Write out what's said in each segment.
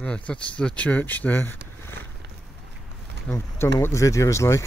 Right, that's the church there. I don't know what the video is like.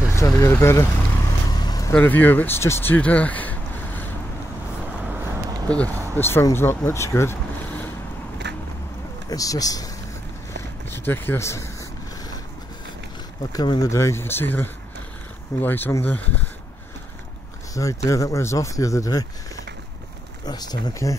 I'm trying to get a better, better view of it. It's just too dark. But the, this phone's not much good. It's just, it's ridiculous. I'll come in the day, you can see the, the light on the side there. That was off the other day. That's done okay.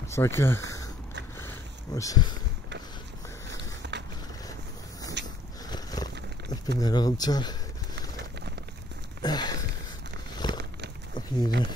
It's like uh, was I've been there a long time. Can you?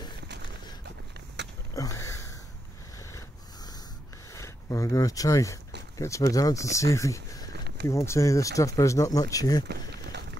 Well, I'm going to try get to my dad and see if he if he wants any of this stuff. But there's not much here.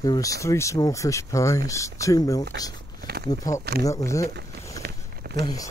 There was three small fish pies, two milks, and the pop, and that was it. Yes.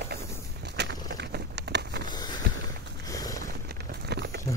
So,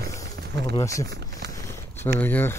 oh bless him. So yeah,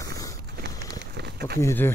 what can you do?